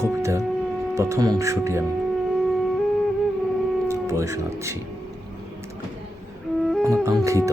কবিতার প্রথম অংশটি আমি পড়ে শোনাচ্ছি। অনাকাঙ্ক্ষিত।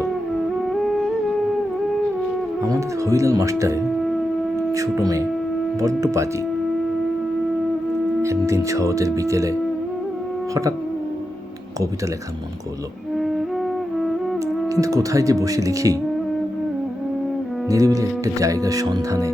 আমাদের হরিলাল মাস্টারের ছোট মেয়ে বড্ড পাজি। একদিন শরতের বিকেলে হঠাৎ কবিতা লেখার মন করল। কিন্তু কোথায় যে বসে লিখি, নিরিবিলি একটা জায়গার সন্ধানে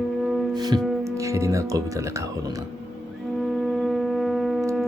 সেদিন আর কবিতা লেখা হলো না।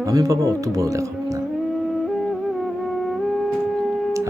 আমি বাবা অত বড় লেখক না।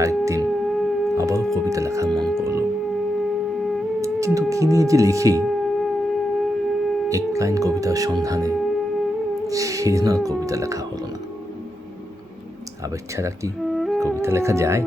আরেকদিন আবারও কবিতা লেখার মন করল। কিন্তু কি নিয়ে যে লিখি এক লাইন কবিতার সন্ধানে সেদিন আর কবিতা লেখা হলো না। আবেগ ছাড়া কি কবিতা লেখা যায়?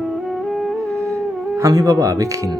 আমি বাবা আবেগহীন।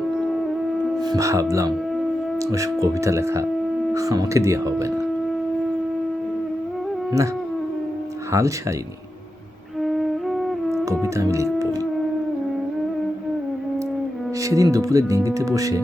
ভাবলাম, ওসব কবিতা লেখা আমাকে দিয়ে হবে না। না হাল ছাড়িনি। কবিতা আমি লিখব। সেদিন দুপুরে ডিঙ্গিতে বসে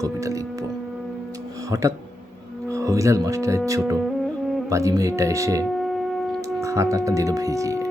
কবিতা লিখব। হঠাৎ হইলাল মাস্টারের ছোট বাজি মেয়েটা এসে খাতাটা দিল ভিজিয়ে।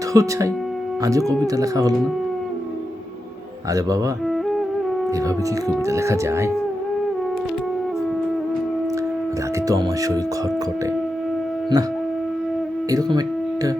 তো চাই আজও কবিতা লেখা হলো না। আরে বাবা, এভাবে কি কবিতা লেখা যায়? রাতে তো আমার শরীর খটখটে। না এরকম একটা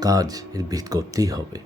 কাজ এর ভিত করতেই হবে।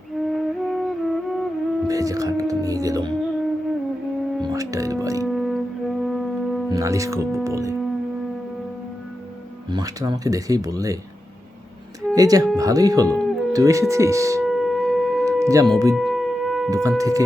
ভেজে খাটাটা নিয়ে গেলাম। মাস্টারের বাড়ি। নালিশ করব বলে। মাস্টার আমাকে দেখেই বললে, এই যা, ভালোই হলো। তুই এসেছিস? যা মোবির দোকান থেকে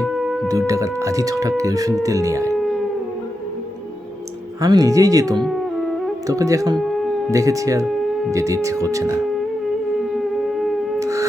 দুই টাকার আধি ছটা কেরোসিন তেল নিয়ে আয়। আমি নিজেই যেতাম। তোকে যে এখন দেখেছি আর যেতে ইচ্ছে করছে না।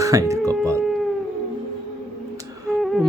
হাই রে কপাল।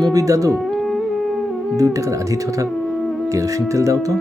মবির দাদু, দুই টাকার আধি ছটা কেরোসিন তেল দাও তো।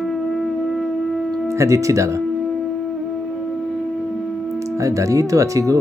হ্যাঁ দিচ্ছি দাদা আরে দাঁড়িয়েই তো আছি গো।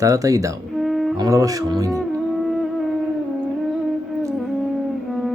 তাড়াতাড়ি দাও, আমার আবার সময় নেই।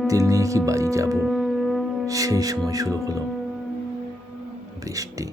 তেল নিয়ে কি বাড়ি যাব? সেই সময় শুরু হলো বৃষ্টি।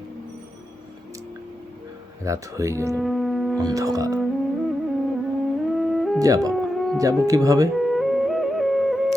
রাত হয়ে গেল, অন্ধকার। যা বাবা, যাব কীভাবে?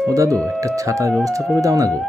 ও দাদু, একটা ছাতার ব্যবস্থা করে দাও না গো।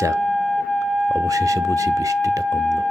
যাক, অবশেষে বুঝি বৃষ্টিটা কমলো।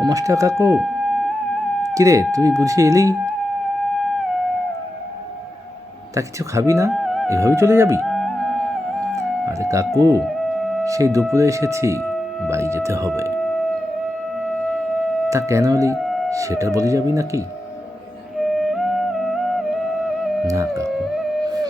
ও মাস্টার কাকু, কিরে, তুই বুঝি এলি? তা কিছু খাবি না? এভাবেই চলে যাবি? আরে কাকু, সেই দুপুরে এসেছি, বাড়ি যেতে হবে। তা কেন এলি? সেটা বলে যাবি নাকি? না, কাকু।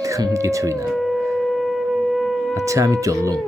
তেমন কিছুই না। আচ্ছা আমি চললাম।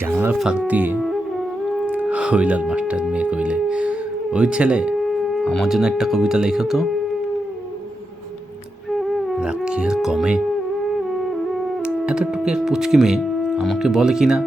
জানালার ফাঁক দিয়ে হইলাল মাস্টার মেয়ে কইলে ওই ছেলে, আমার জন্য একটা কবিতা লেখো তো। কি আর কমে? এতটুকু এক পুচকি মেয়ে আমাকে বলে কি না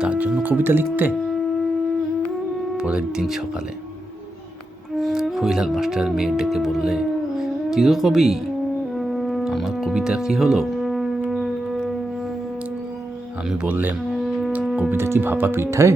তার জন্য কবিতা লিখতে? পরের দিন সকালে। হইলাল মাস্টার মেয়ে ডেকে বললে, কি গো কবি? আমার কবিতা কি হলো? আমি বললাম, কবিতা কি ভাপা পিঠায়?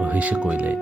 ও হেসে কইলে,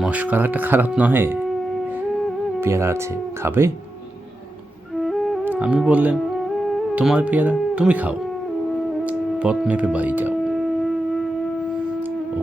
মস্করাটা খারাপ নহে, পেয়ারা আছে, খাবে? আমি বললাম, তোমার পেয়ারা তুমি খাও, পথ মেপে বাড়ি যাও।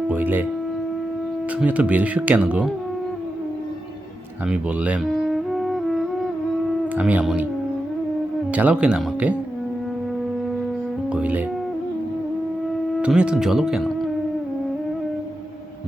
কইলে, তুমি এত বেরোছো কেন গো? আমি বললাম, আমি এমনই। জ্বালাও কেন আমাকে? কইলে, তুমি এত জলো কেন?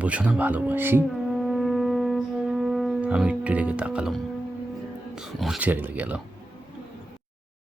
বোঝো না, ভালোবাসি। আমি একটু রেগে তাকালাম ছেড়ে গেল।